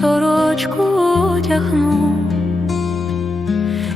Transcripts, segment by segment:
сорочку одягну,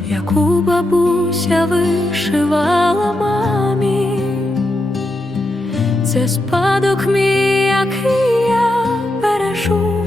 яку бабуся вишивала мамі, це спадок мій, який я бережу,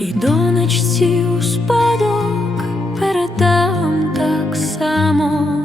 і донечці у спадок передам так само,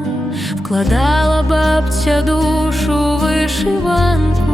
вкладала бабця душу вишиванку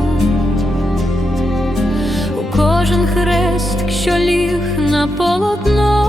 хрест, що ліг на полотно.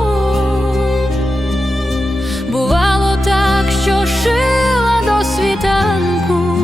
Бувало так, що шила до світанку,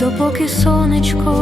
допоки сонечко